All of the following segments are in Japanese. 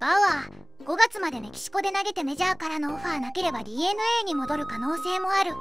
バウアー5月までメキシコで投げてメジャーからのオファーなければ DNA に戻る可能性もある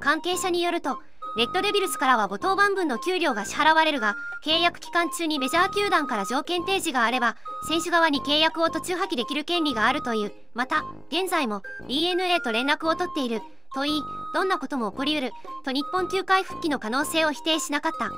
関係者によるとレッドデビルスからは母当番分の給料が支払われるが契約期間中にメジャー球団から条件提示があれば選手側に契約を途中破棄できる権利があるというまた現在も DNA と連絡を取っていると言いどんなことも起こりうると日本球界復帰の可能性を否定しなかった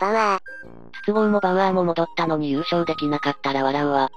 バウアー。筒香もバウアーも戻ったのに優勝できなかったら笑うわ。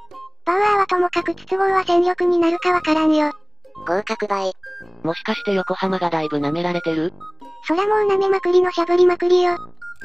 バウアーはともかく筒香は戦力になるかわからんよ。合格倍。もしかして横浜がだいぶ舐められてる？そらもう舐めまくりのしゃぶりまくりよ。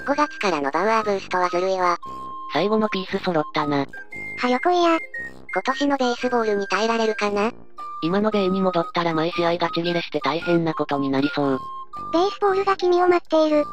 5月からのバウアーブーストはずるいわ。最後のピース揃ったな。はよこいや。今年のベースボールに耐えられるかな？今の米に戻ったら毎試合ガチ切れして大変なことになりそう。ベースボールが君を待っている。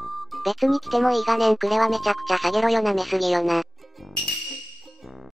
別に来てもいいがねんくれはめちゃくちゃ下げろよなめすぎよな。